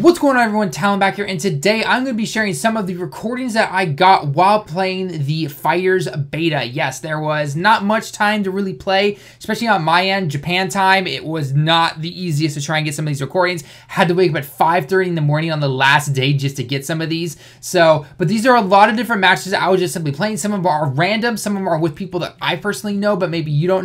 What's going on everyone, Tallen back here, and today I'm going to be sharing some of the recordings that I got while playing the FighterZ beta. Yes, there was not much time to really play, especially on my end, Japan time. It was not the easiest to try and get some of these recordings. Had to wake up at 5.30 in the morning on the last day just to get some of these. So, but these are a lot of different matches I was just simply playing. Some of them are random, some of them are with people that I personally know, but maybe you don't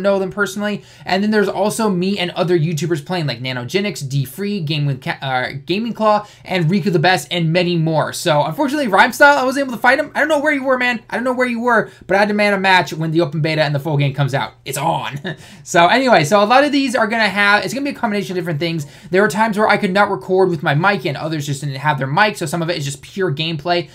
know them personally. And then there's also me and other YouTubers playing like Nanogenix, D-Free, Game with uh, Gaming Claw, and Riku the Best, and many more. So unfortunately, Rhyme Style, I was able to fight him. I don't know where you were, man. I don't know where you were, but I man a match when the open beta and the full game comes out. It's on. so anyway, so a lot of these are gonna have, it's gonna be a combination of different things. There are times where I could not record with my mic and others just didn't have their mic, so some of it is just pure gameplay.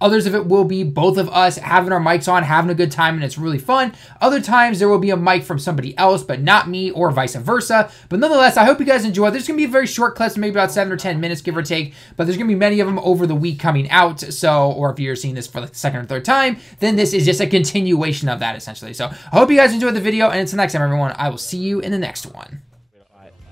Others of it will be both of us having our mics on, having a good time, and it's really fun. Other times there will be a mic from somebody else, but not me, or vice versa. But nonetheless, I hope you guys enjoy. There's gonna be a very short clips, maybe about seven or 10 minutes, give or take, but there's gonna be many of them over the week coming out. So, or if you're seeing this for the second or third time, then this is just a continuation of that essentially. So I hope you guys enjoyed the video, and until next time, everyone, I will see you in the next one.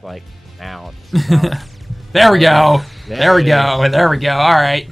Like now. there we go. There There we it go. There we go. All right.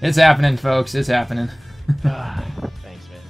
It's happening, folks. It's happening. Ah, Thanks, man.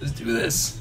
Let's do this.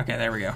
Okay, there we go.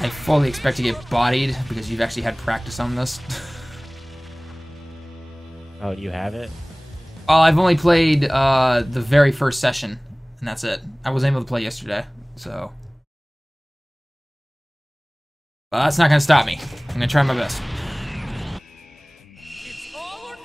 I fully expect to get bodied because you've actually had practice on this. Oh, you have it? Oh, I've only played uh, the very first session, and that's it. I wasn't able to play yesterday, so. But that's not gonna stop me. I'm gonna try my best.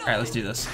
Alright, let's do this.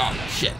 Oh, shit.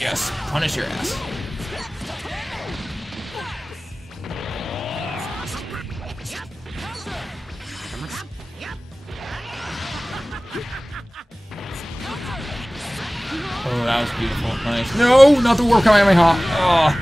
Yes, punish your ass. Oh, that was beautiful. Nice. No, not the war coming at my hot. Oh.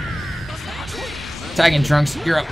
Tagging Trunks, you're up.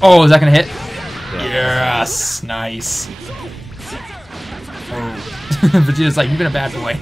Oh, is that gonna hit? Yes, nice. Oh. Vegeta's like, you've been a bad boy.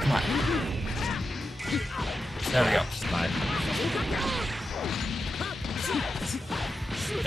Come on. There we go.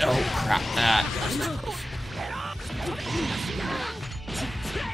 Oh, crap. That.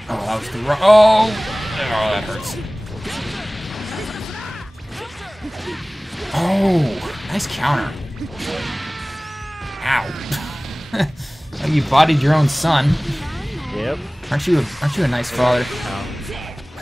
Oh, that was the wrong. Oh! Oh, that hurts. Oh, nice counter. Ow. Oh, you bodied your own son. Yep. Aren't you a, aren't you a nice father? Oh.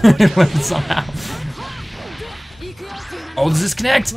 Somehow. Oh, does this connect?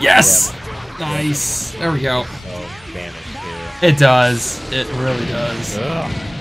Yes! Nice. There we go. Oh, so damage. It does. It really does. Ugh.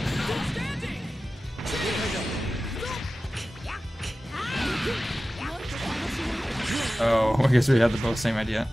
Oh, I guess we had the both same idea.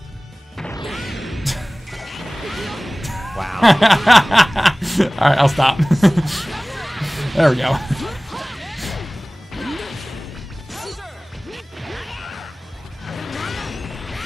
Wow. Alright, I'll stop. there we go.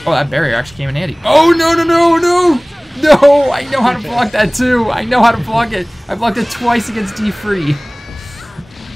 Oh, that barrier actually came in handy. Oh, no, no, no, no! No! I know how to block that too! I know how to block it! I blocked it twice against D-Free.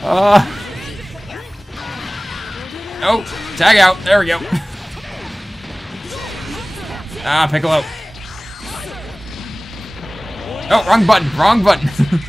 Uh... Oh, tag out. There we go. Ah, Piccolo. Oh, wrong button, wrong button.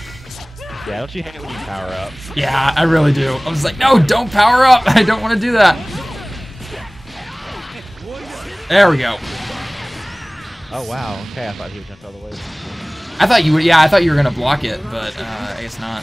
yeah, don't you hate it when you power up? yeah, I really do. I was like, no, don't power up. I don't want to do that. There we go. Oh wow. Okay, I thought he would jump all the way. I thought you would, yeah, I thought you were going to block it, but uh, I guess not.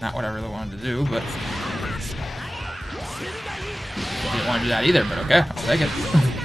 Not what I really wanted to do, but... Didn't want to do that either, but okay, I'll take it.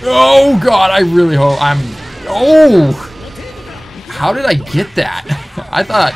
Oh god, I really hope I'm. Oh! How did I get that? I thought.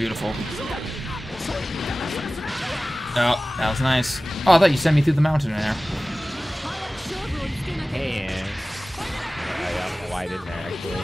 Beautiful. Oh, that was nice. Oh, I thought you sent me through the mountain in there. And. Yeah, yeah, wide in there, actually.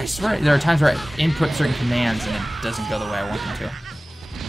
I swear there are times where I input certain commands and it doesn't go the way I want them to.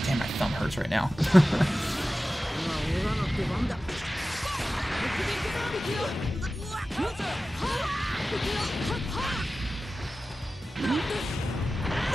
Damn, my thumb hurts right now.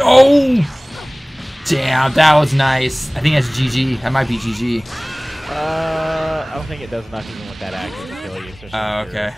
oh! Damn, that was nice. I think that's GG. That might be GG. Uh, I don't think it does even with that action to kill you. Oh, you're- okay.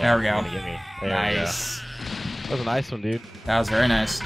There we go. gonna get me. There we go. Nice. That was a nice one, dude. That was very nice.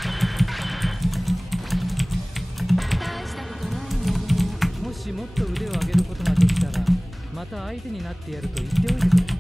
と腕を上げることができたらまた相手になってやると言っておいてくれ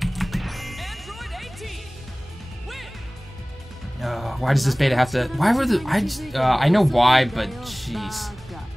Uh, why does this beta have to? Why were the? I just, uh, I know why, but jeez,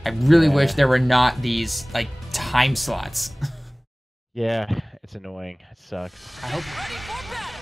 I really wish there were not these like time slots. Yeah, it's annoying. It sucks. I hope.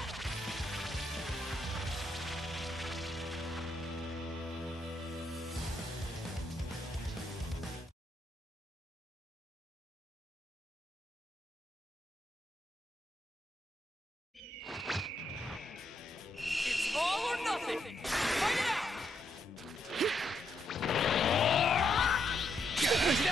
日だ。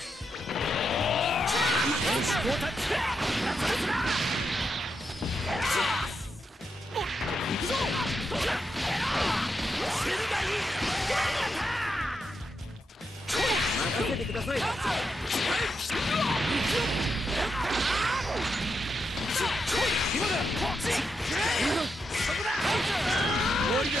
終わりだ。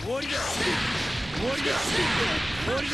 終わりだ。終わりだ。守り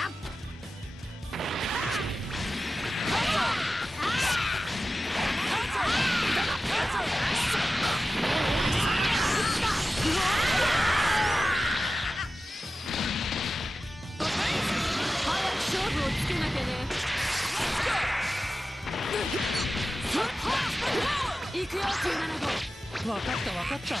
わかったわかった。行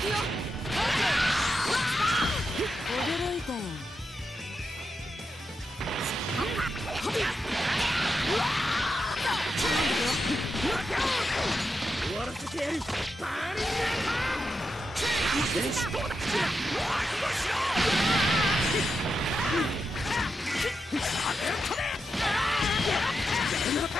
くよ。驚いたよし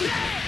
Yeah!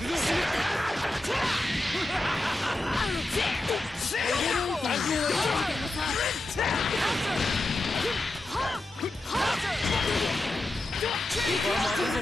分かハ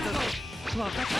た分かった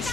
じ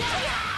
Yeah!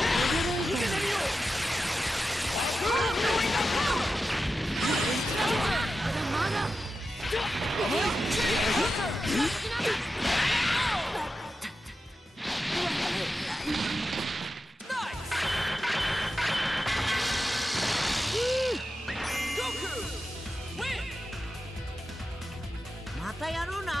またやろうな。